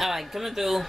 Alright, coming through.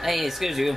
Hey, excuse you.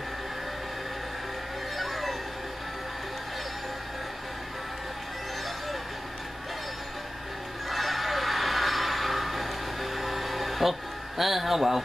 Oh, uh, oh well.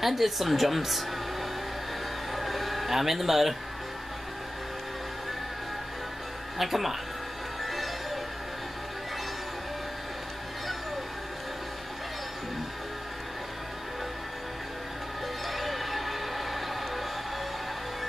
I did some jumps. I'm in the mud. Now, come on.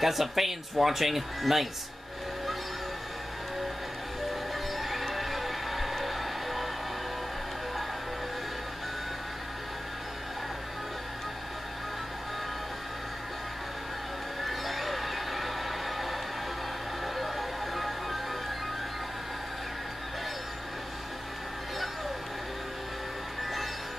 Got some fans watching. Nice.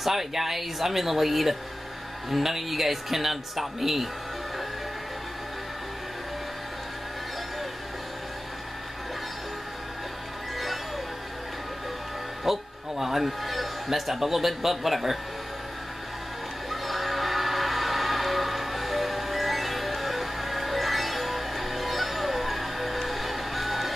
Sorry guys, I'm in the lead. None of you guys cannot stop me. Oh, oh well, I'm messed up a little bit, but whatever.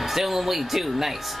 I'm still in the lead too, nice.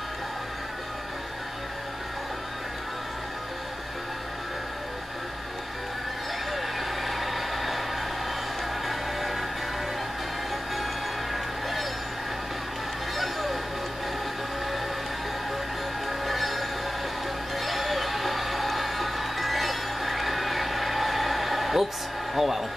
Oops. Oh well.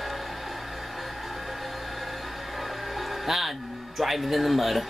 Ah, driving in the mud.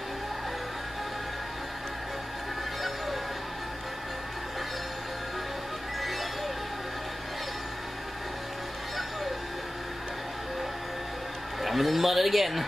Driving in the mud again.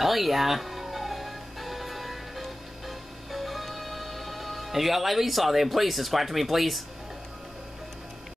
Oh yeah. If you like what you saw there, please subscribe to me, please.